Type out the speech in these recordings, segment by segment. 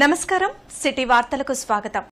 నమస్కారం సిటీ వార్తలకు స్వాగతం.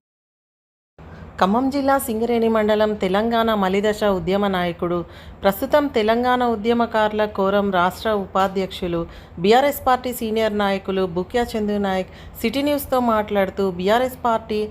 ఖమ్మం జిల్లా సింగరేణి మండలం తెలంగాణ మలిదశ ఉద్యమ నాయకుడు ప్రస్తుతం తెలంగాణ ఉద్యమకారుల కోరం రాష్ట్ర ఉపాధ్యక్షులు బీఆర్ఎస్ పార్టీ సీనియర్ నాయకులు బుక్యా చందు నాయక్ సిటీ న్యూస్తో మాట్లాడుతూ బీఆర్ఎస్ పార్టీ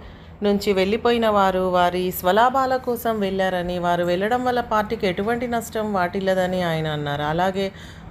నుంచి వెళ్ళిపోయిన వారు వారి స్వలాభాల కోసం వెళ్ళారని వారు వెళ్ళడం వల్ల పార్టీకి ఎటువంటి నష్టం వాటిల్లదని ఆయన అన్నారు. అలాగే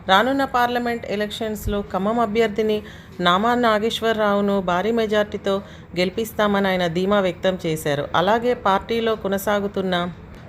రానున్న పార్లమెంట్ ఎలక్షన్స్లో ఖమ్మం అభ్యర్థిని నామా నాగేశ్వరరావును భారీ మెజార్టీతో గెలిపిస్తామని ఆయన ధీమా వ్యక్తం చేశారు. అలాగే పార్టీలో కొనసాగుతున్న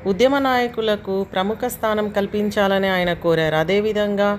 ఉద్యమ నాయకులకు ప్రముఖ స్థానం కల్పించాలని ఆయన కోరారు. అదేవిధంగా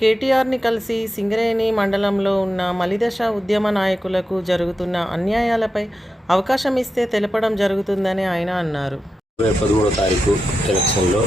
కేటీఆర్ని కలిసి సింగరేణి మండలంలో ఉన్న మలిదశ ఉద్యమ నాయకులకు జరుగుతున్న అన్యాయాలపై అవకాశం ఇస్తే తెలపడం జరుగుతుందని ఆయన అన్నారు. పదమూడో తారీఖు ఎలక్షన్లో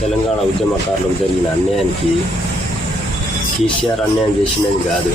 తెలంగాణ ఉద్యమకారులకు జరిగిన అన్యాయానికి కేసీఆర్ అన్యాయం చేసిందని కాదు.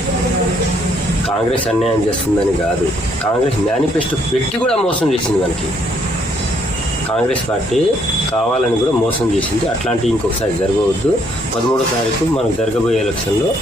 కాంగ్రెస్ అన్యాయం చేస్తుందని కాదు. కాంగ్రెస్ మేనిఫెస్టో పెట్టి కూడా మోసం చేసింది మనకి. కాంగ్రెస్ పార్టీ కావాలని కూడా మోసం చేసింది. అట్లాంటి ఇంకొకసారి జరగవద్దు. పదమూడో తారీఖు మనం జరగబోయే ఎలక్షన్లో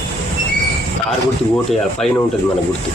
ఆరు గుర్తు ఓటు వేయాలి పైన ఉంటుంది మన గుర్తు.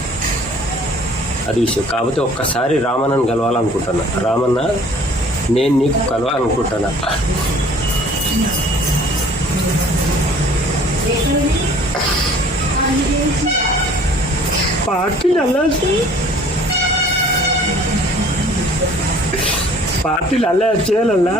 అది విషయం. కాకపోతే ఒక్కసారి రామన్నను కలవాలనుకుంటున్నా. రామన్న నేను నీకు కలవాలనుకుంటున్నా. పార్టీలు వెళ్ళాల్సి పార్టీలు అలా చేయాలన్నా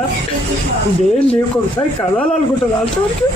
నేను నీకు ఒకసారి కలవాలనుకుంటున్నా అంతవరకు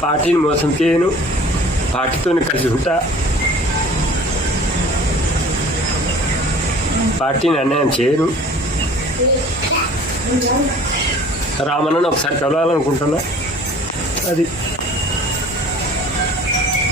పార్టీని మోసం చేయను. పార్టీతోనే కలిసి ఉంటా. పార్టీని అన్యాయం చేయను. రామన్నను ఒకసారి కలవాలనుకుంటున్నా. అది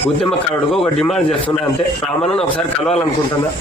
ఉద్యమకారుడుగా ఒక డిమాండ్ చేస్తున్నా అంతే. రామన్నను ఒకసారి కలవాలనుకుంటున్నా.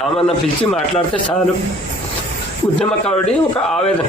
రామన్న పిలిచి మాట్లాడితే చాలు. ఉద్యమకారుడి ఒక ఆవేదన.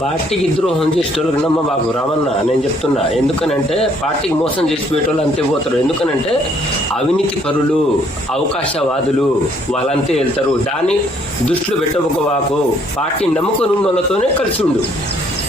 పార్టీకి ద్రోహం చేసేటోళ్ళకి నమ్మ బాబు రామన్న నేను చెప్తున్నా. ఎందుకనంటే పార్టీకి మోసం చేసి పెట్టేవాళ్ళు అంతే పోతారు. ఎందుకనంటే అవినీతి పరులు అవకాశవాదులు వాళ్ళంతే వెళ్తారు. దాన్ని దృష్టిలో పెట్టబోకు. పార్టీని నమ్ముకొని ఉన్న వాళ్ళతోనే కలిసి ఉండు.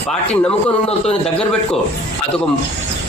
పార్టీని నమ్ముకొని ఉన్న వాళ్ళతోనే దగ్గర పెట్టుకో. అదొక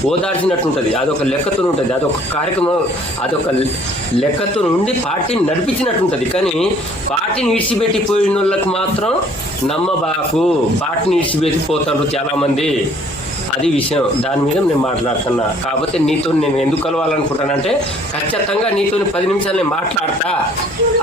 ఓదార్చినట్టు ఉంటుంది అదొక లెక్కతో ఉంటుంది అదొక కార్యక్రమం అదొక లెక్కతో ఉండి పార్టీని నడిపించినట్టు ఉంటుంది కానీ పార్టీని విడిచిపెట్టిపోయిన వాళ్ళకి మాత్రం నమ్మబాకు. పార్టీని ఇడిచిపెట్టి పోతారు చాలా మంది అది విషయం. దాని మీద నేను మాట్లాడుతున్నా. కాకపోతే నీతో నేను ఎందుకు కలవాలనుకుంటానంటే ఖచ్చితంగా నీతో పది నిమిషాలు నేను మాట్లాడతా.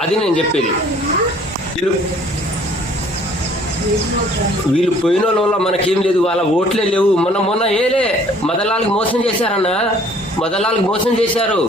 అది నేను చెప్పేది. వీళ్ళు పోయిన వాళ్ళ మనకేం లేదు వాళ్ళ ఓట్లే లేవు. మొన్న మొన్న ఏలే మదలాలకు మోసం చేశారన్న. మదలాలకు మోసం చేశారు.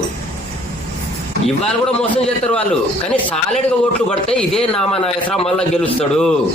ఇవాళ కూడా మోసం చేస్తారు వాళ్ళు. కానీ సాలెడ్గా ఓట్లు పడితే ఇదే నామా నాగేశ్వరరావు మళ్ళా గెలుస్తాడు.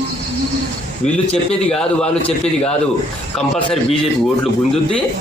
వీళ్ళు చెప్పేది కాదు వాళ్ళు చెప్పేది కాదు. కంపల్సరీ బీజేపీ ఓట్లు గుంజుద్ది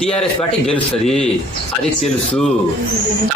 టీఆర్ఎస్ పార్టీ గెలుస్తుంది. అది తెలుసు.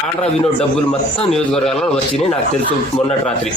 తాండ్రా వినోద్ డబ్బులు మొత్తం నియోజకవర్గాల్లో వచ్చినాయి నాకు తెలుసు మొన్నటి రాత్రి.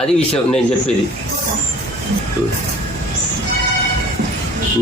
అది విషయం నేను చెప్పేది.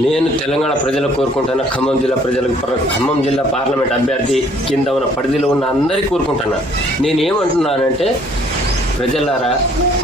నేను తెలంగాణ ప్రజలకు కోరుకుంటున్నా ఖమ్మం జిల్లా ప్రజలకు ఖమ్మం జిల్లా పార్లమెంట్ అభ్యర్థి కింద ఉన్న పరిధిలో ఉన్న అందరికీ కోరుకుంటున్నా. నేను ఏమంటున్నానంటే ప్రజలారా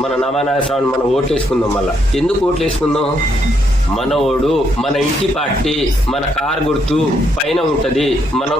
మన నామానాగేశ్వరరావుని మనం ఓట్లు వేసుకుందాం మళ్ళా. ఎందుకు ఓట్లు వేసుకుందాం మనోడు మన ఇంటి పార్టీ మన కార్ గుర్తు పైన ఉంటుంది. మనం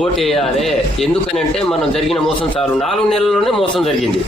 ఓటు వేయాలి ఎందుకనంటే మనం జరిగిన మోసం చాలు. నాలుగు నెలల్లోనే మోసం జరిగింది.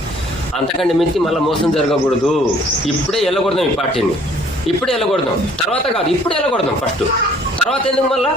అంతకంటే మించి మళ్ళీ మోసం జరగకూడదు. ఇప్పుడే వెళ్ళకూడదాం ఈ పార్టీని. ఇప్పుడే వెళ్ళకూడదాం. తర్వాత కాదు ఇప్పుడే వెళ్ళకూడదాం ఫస్ట్ తర్వాత ఎందుకు మళ్ళా?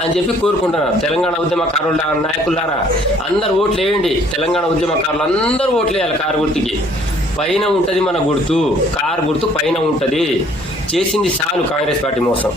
అని చెప్పి కోరుకుంటున్నాను తెలంగాణ ఉద్యమకారుల నాయకులారా అందరు ఓట్లు వేయండి. తెలంగాణ ఉద్యమకారులు అందరూ ఓట్లు వేయాలి కారు గుర్తుకి. పైన ఉంటుంది మన గుర్తు. కారు గుర్తు పైన ఉంటుంది. చేసింది చాలు కాంగ్రెస్ పార్టీ మోసం.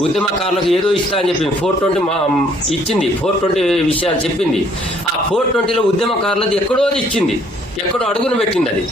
ఉద్యమకారులకు ఏదో ఇస్తా అని చెప్పింది. ఫోర్ ట్వంటీ మా ఇచ్చింది. ఫోర్ ట్వంటీ విషయాలు చెప్పింది. ఆ ఫోర్ ట్వంటీలో ఉద్యమకారులది ఎక్కడో ఇచ్చింది. ఎక్కడో అడుగును పెట్టింది అది.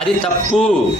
అది తప్పు.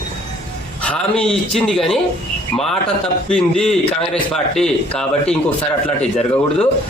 హామీ ఇచ్చింది కానీ మాట తప్పింది కాంగ్రెస్ పార్టీ. కాబట్టి ఇంకొకసారి అట్లాంటివి జరగకూడదు.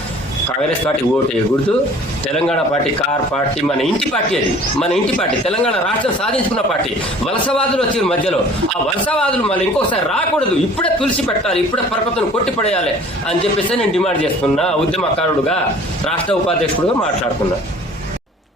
కాంగ్రెస్ పార్టీ ఓటు వేయకూడదు. తెలంగాణ పార్టీ కార్ పార్టీ మన ఇంటి పార్టీ అది. మన ఇంటి పార్టీ. తెలంగాణ రాష్ట్రం సాధించుకున్న పార్టీ. వలసవాదులు వచ్చిన మధ్యలో. ఆ వలసవాదులు మళ్ళీ ఇంకోసారి రాకూడదు. ఇప్పుడే తులిసి పెట్టాలి. ఇప్పుడే పరపతను కొట్టి పడేయాలి అని చెప్పేసి నేను డిమాండ్ చేస్తున్నా. ఉద్యమకారుడుగా రాష్ట్ర ఉపాధ్యక్షుడుగా మాట్లాడుతున్నా.